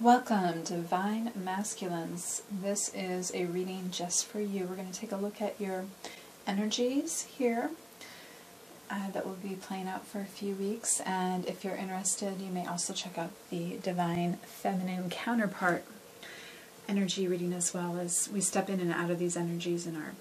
Welcome, Divine Masculines. This is a reading just for you. We're going to take a look at your energies here uh, that will be playing out for a few weeks. And if you're interested, you may also check out the Divine Feminine Counterpart energy reading as well as we step in and out of these energies in our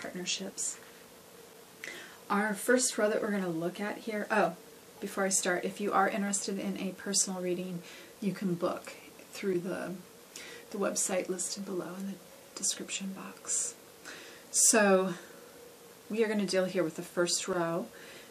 partnerships. Our first row that we're going to look at here, oh, before I start, if you are interested in a personal reading, you can book through the, the website listed below in the description box. So we are going to deal here with the first row.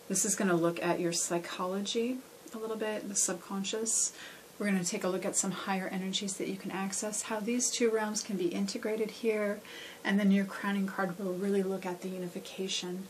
This is going to look at your psychology a little bit, the subconscious. We're going to take a look at some higher energies that you can access, how these two realms can be integrated here, and then your crowning card will really look at the unification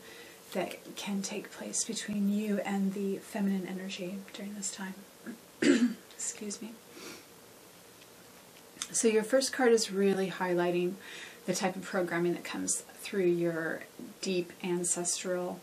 that can take place between you and the feminine energy during this time. Excuse me. So your first card is really highlighting the type of programming that comes through your deep ancestral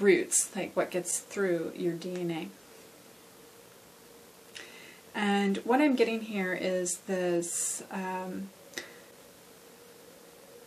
roots, like what gets through your DNA. And what I'm getting here is this um,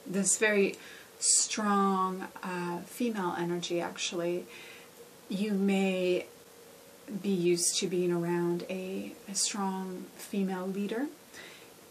this very strong uh, female energy. Actually, you may be used to being around a, a strong female leader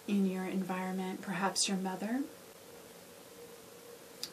in your environment, perhaps your mother,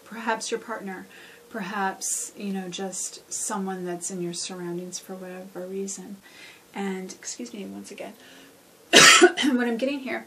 perhaps your partner, perhaps, you know, just someone that's in your surroundings for whatever reason. And, excuse me once again, what I'm getting here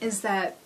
is that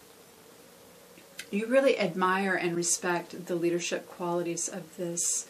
you really admire and respect the leadership qualities of this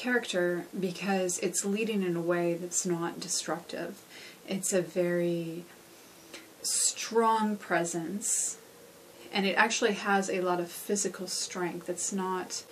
character because it's leading in a way that's not destructive. It's a very strong presence, and it actually has a lot of physical strength. It's not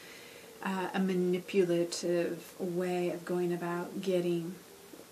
uh, a manipulative way of going about getting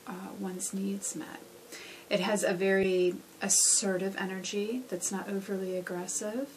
uh, one's needs met. It has a very assertive energy that's not overly aggressive.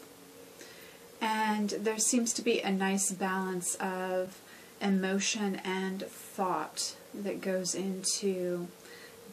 And there seems to be a nice balance of emotion and thought that goes into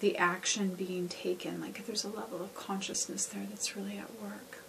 the action being taken. Like there's a level of consciousness there that's really at work.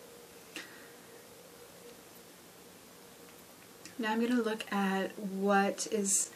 Now I'm going to look at what is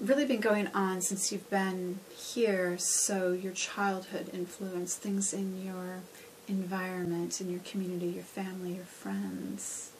really been going on since you've been here. So your childhood influence, things in your environment, in your community, your family, your friends.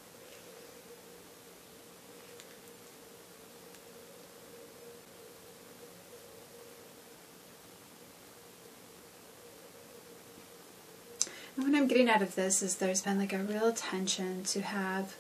What I'm getting out of this is there's been like a real tension to have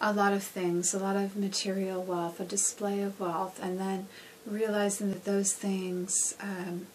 a lot of things, a lot of material wealth, a display of wealth, and then realizing that those things um,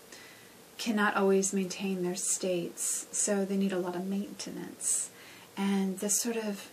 cannot always maintain their states, so they need a lot of maintenance. And this sort of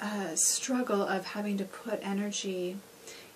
uh, struggle of having to put energy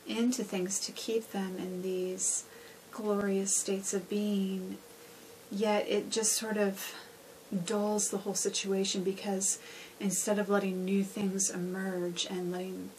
into things to keep them in these glorious states of being, yet it just sort of dulls the whole situation because instead of letting new things emerge and letting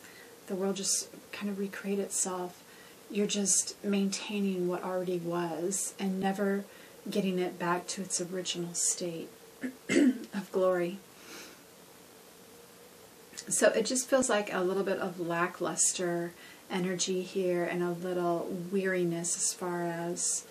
the world just kind of recreate itself, you're just maintaining what already was and never getting it back to its original state of glory. So it just feels like a little bit of lackluster energy here and a little weariness as far as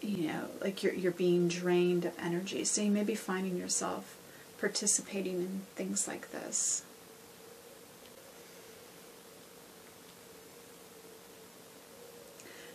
you know, like you're, you're being drained of energy. So you may be finding yourself participating in things like this.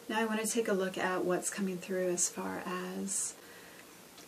Now I want to take a look at what's coming through as far as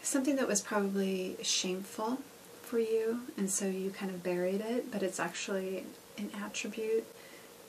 something that was probably shameful for you, and so you kind of buried it, but it's actually an attribute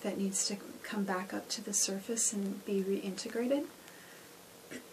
that needs to come back up to the surface and be reintegrated.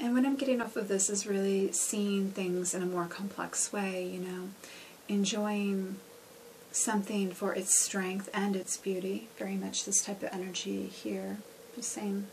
and what Getting off of this is really seeing things in a more complex way, you know, enjoying something for its strength and its beauty. Very much this type of energy here, the same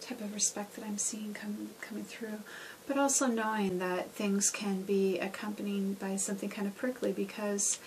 type of respect that I'm seeing come, coming through, but also knowing that things can be accompanied by something kind of prickly because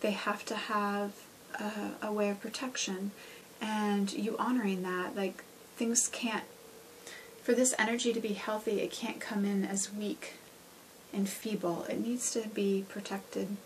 they have to have a, a way of protection. And you honoring that, like things can't, for this energy to be healthy, it can't come in as weak and feeble. It needs to be protected.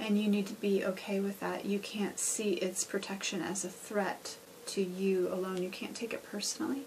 And you need to be okay with that. You can't see its protection as a threat to you alone. You can't take it personally.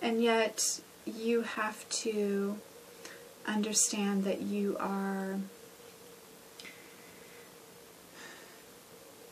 And yet, you have to understand that you are.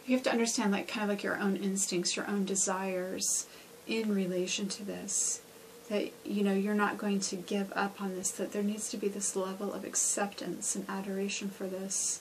You have to understand, like, kind of like your own instincts, your own desires in relation to this. That, you know, you're not going to give up on this, that there needs to be this level of acceptance and adoration for this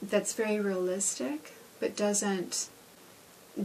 that's very realistic, but doesn't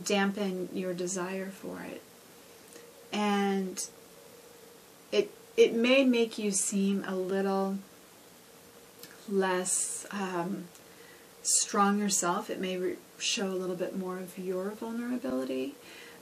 dampen your desire for it. And it it may make you seem a little less um, strong yourself. It may show a little bit more of your vulnerability,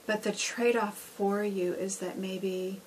but the trade-off for you is that maybe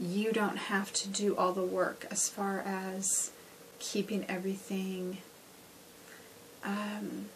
you don't have to do all the work as far as keeping everything um,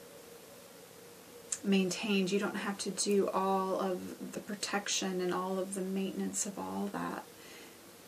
maintained. You don't have to do all of the protection and all of the maintenance of all that.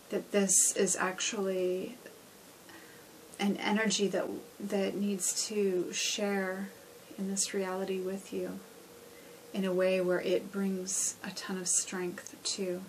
That this is actually an energy that that needs to share in this reality with you in a way where it brings a ton of strength too.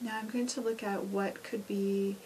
Now I'm going to look at what could be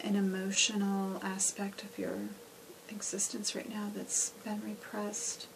an emotional aspect of your existence right now that's been repressed.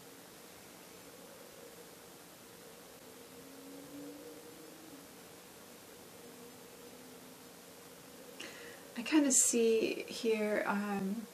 Kind of see here um,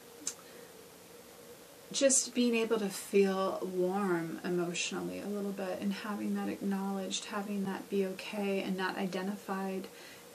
just being able to feel warm emotionally a little bit and having that acknowledged, having that be okay and not identified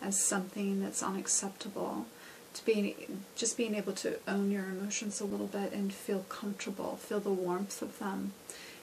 as something that's unacceptable to be just being able to own your emotions a little bit and feel comfortable, feel the warmth of them,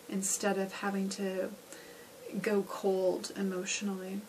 instead of having to go cold emotionally.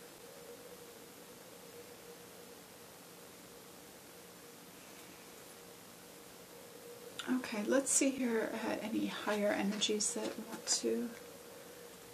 Okay, let's see here at any higher energies that want to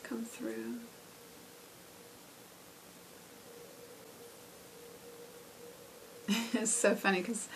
come through. it's so funny because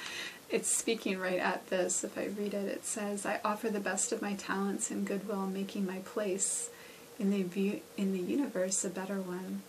it's speaking right at this. If I read it, it says, "I offer the best of my talents and goodwill, making my place in the view, in the universe a better one,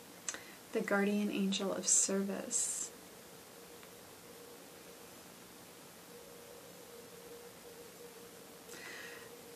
the guardian angel of service."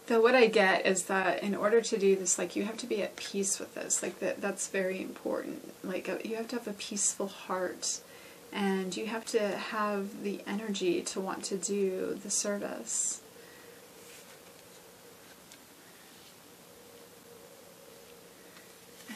Though what I get is that in order to do this, like you have to be at peace with this. Like that, that's very important. Like uh, you have to have a peaceful heart and you have to have the energy to want to do the service.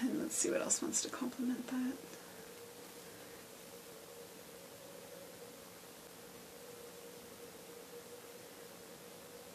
And let's see what else wants to complement that.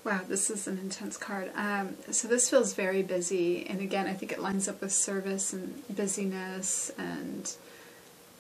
Wow, this is an intense card. Um, so this feels very busy, and again, I think it lines up with service and busyness and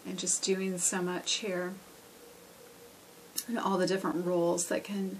and just doing so much here. And all the different roles that can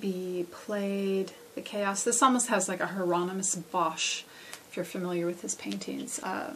be played, the chaos. This almost has like a Hieronymus Bosch, if you're familiar with his paintings, uh,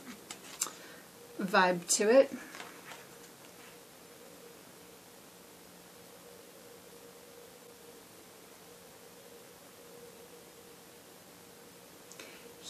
vibe to it.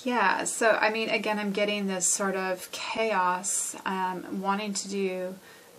Yeah, so I mean, again, I'm getting this sort of chaos, um, wanting to do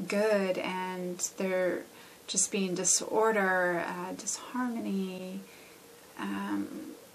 good, and there just being disorder, uh, disharmony, um,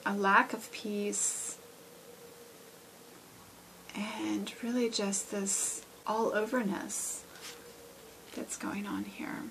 a lack of peace, and really just this all overness that's going on here.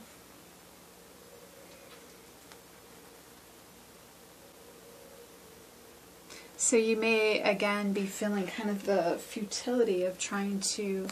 So you may again be feeling kind of the futility of trying to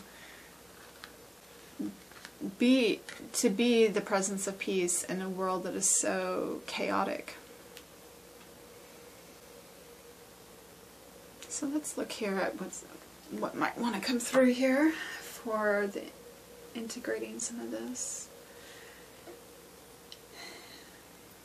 be to be the presence of peace in a world that is so chaotic. So let's look here at what's what might want to come through here for the integrating some of this.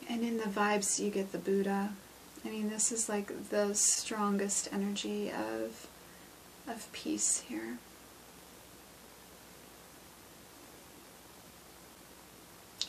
And in the vibes, you get the Buddha. I mean, this is like the strongest energy of, of peace here.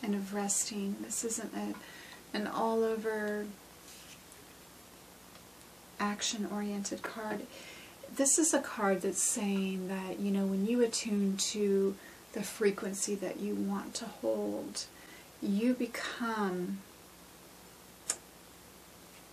And of resting. This isn't a, an all over action oriented card. This is a card that's saying that, you know, when you attune to the frequency that you want to hold, you become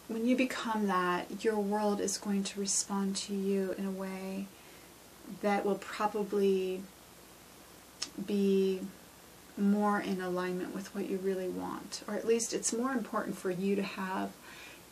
when you become that, your world is going to respond to you in a way that will probably be more in alignment with what you really want. Or at least it's more important for you to have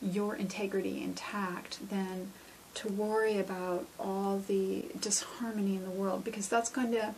your integrity intact than to worry about all the disharmony in the world because that's going to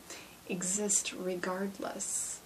exist regardless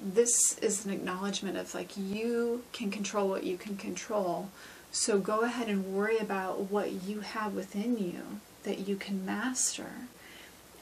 this is an acknowledgement of like you can control what you can control. So go ahead and worry about what you have within you that you can master.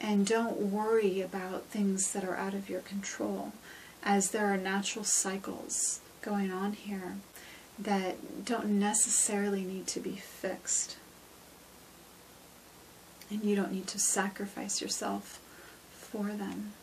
And don't worry about things that are out of your control, as there are natural cycles going on here that don't necessarily need to be fixed. And you don't need to sacrifice yourself for them.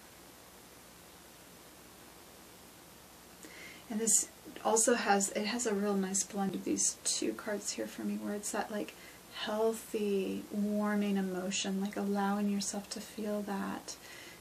And this also has, it has a real nice blend of these two cards here for me where it's that like healthy, warming emotion, like allowing yourself to feel that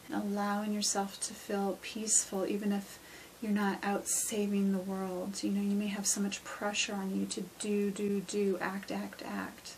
and allowing yourself to feel peaceful even if you're not out saving the world. You know, you may have so much pressure on you to do, do, do, act, act, act,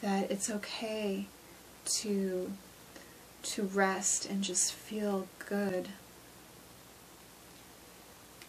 that it's okay to to rest and just feel good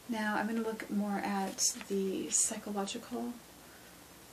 now I'm going to look more at the psychological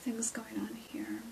things going on here.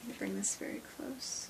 Let me bring this very close.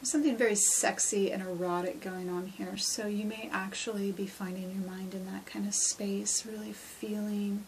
There's something very sexy and erotic going on here, so you may actually be finding your mind in that kind of space, really feeling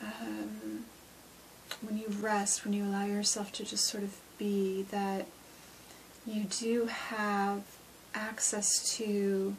um, when you rest, when you allow yourself to just sort of be, that you do have access to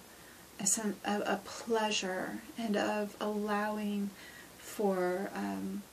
a, a, a pleasure and of allowing for um,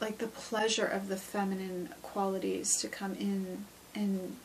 like the pleasure of the feminine qualities to come in and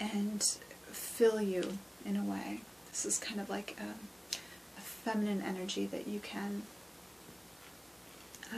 and fill you in a way. This is kind of like a, a feminine energy that you can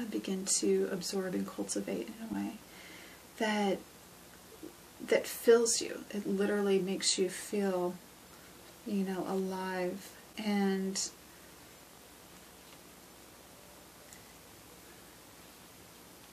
begin to absorb and cultivate in a way that that fills you. It literally makes you feel, you know, alive and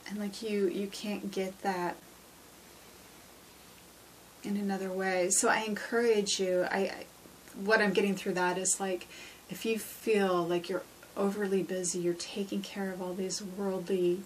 and like you you can't get that in another way. So I encourage you. I, I what I'm getting through that is like if you feel like you're overly busy, you're taking care of all these worldly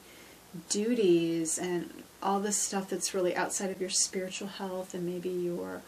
duties and all this stuff that's really outside of your spiritual health and maybe your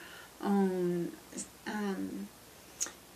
own, um,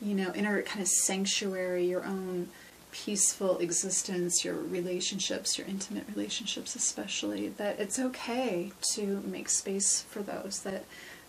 you know, inner kind of sanctuary, your own peaceful existence, your relationships, your intimate relationships especially, that it's okay to make space for those, that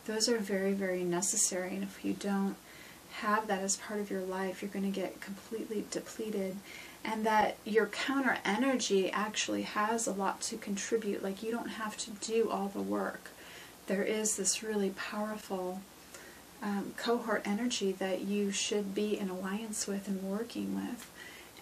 those are very, very necessary. And if you don't have that as part of your life, you're going to get completely depleted. And that your counter energy actually has a lot to contribute. Like you don't have to do all the work. There is this really powerful um, cohort energy that you should be in alliance with and working with.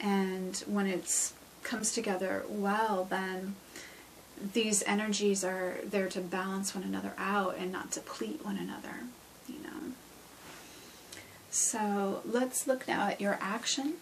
And when it comes together well, then these energies are there to balance one another out and not deplete one another. So let's look now at your action.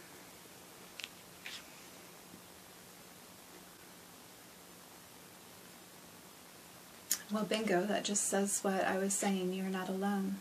Well, bingo, that just says what I was saying. You're not alone.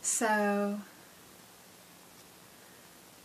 So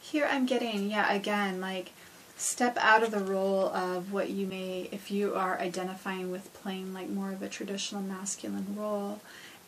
here I'm getting, yeah, again, like step out of the role of what you may, if you are identifying with playing like more of a traditional masculine role,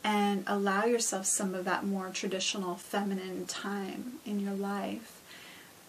and allow yourself some of that more traditional feminine time in your life.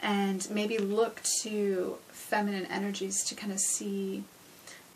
and maybe look to feminine energies to kind of see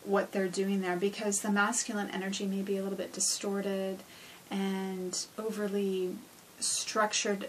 what they're doing there because the masculine energy may be a little bit distorted and overly structured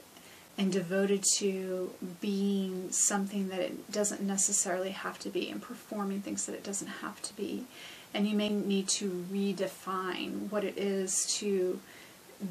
and devoted to being something that it doesn't necessarily have to be and performing things that it doesn't have to be. And you may need to redefine what it is to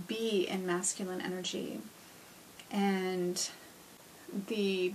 be in masculine energy. And the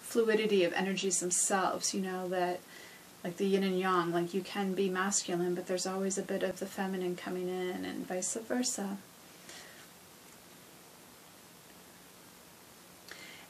fluidity of energies themselves, you know, that like the yin and yang, like you can be masculine, but there's always a bit of the feminine coming in and vice versa.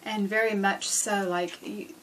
and very much so like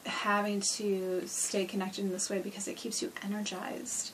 having to stay connected in this way because it keeps you energized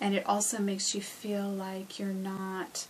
and it also makes you feel like you're not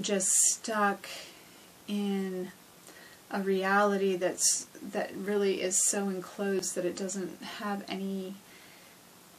just stuck in a reality that's that really is so enclosed that it doesn't have any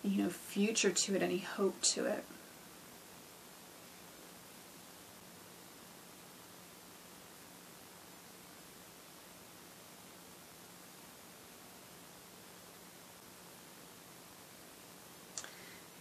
you know future to it any hope to it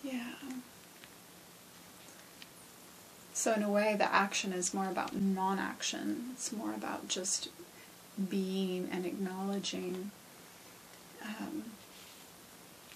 Yeah. So in a way, the action is more about non-action. It's more about just being and acknowledging um,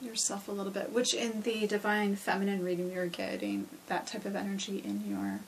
yourself a little bit. Which in the divine feminine reading, you're getting that type of energy in your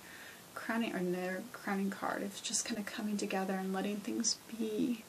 crowning or their crowning card. It's just kind of coming together and letting things be.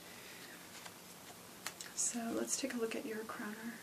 So let's take a look at your crowner.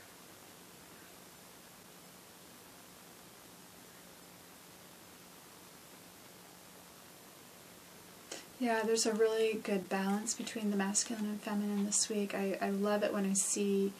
Yeah, there's a really good balance between the masculine and feminine this week. I, I love it when I see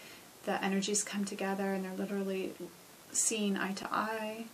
the energies come together and they're literally seeing eye to eye.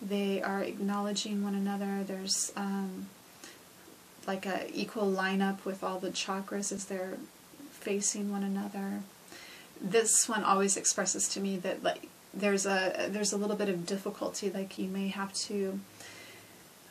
They are acknowledging one another. There's um, like a equal lineup with all the chakras as they're facing one another. This one always expresses to me that like there's a there's a little bit of difficulty. Like you may have to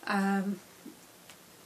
um,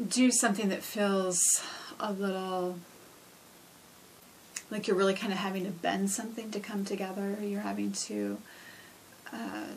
do something that feels a little like you're really kind of having to bend something to come together. You're having to, uh,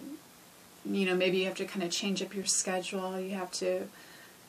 you know, maybe you have to kind of change up your schedule. You have to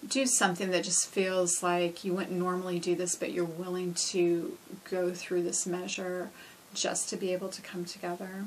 do something that just feels like you wouldn't normally do this, but you're willing to go through this measure just to be able to come together.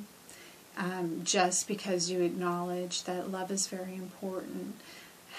Um, just because you acknowledge that love is very important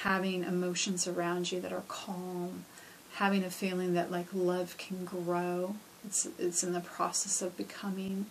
having emotions around you that are calm, having a feeling that like love can grow. It's it's in the process of becoming,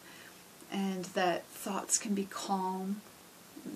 and that thoughts can be calm.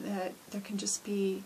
That there can just be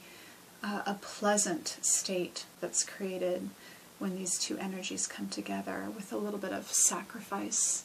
a, a pleasant state that's created when these two energies come together with a little bit of sacrifice.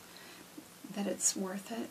That it's worth it.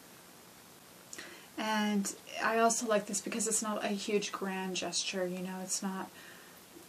And I also like this because it's not a huge grand gesture, you know, it's not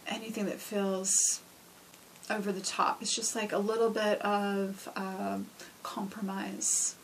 anything that feels over the top. It's just like a little bit of uh, compromise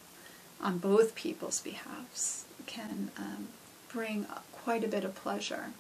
on both people's behalves can um, bring quite a bit of pleasure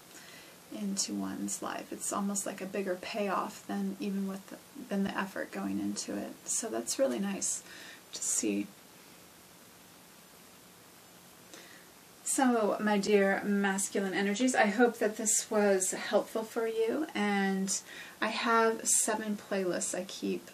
into one's life. It's almost like a bigger payoff than even with the, than the effort going into it. So that's really nice to see. So, my dear masculine energies, I hope that this was helpful for you. And I have seven playlists I keep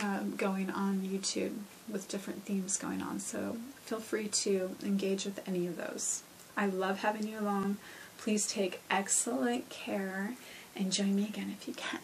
um, going on YouTube with different themes going on. So, feel free to engage with any of those. I love having you along. Please take excellent care and join me again if you can.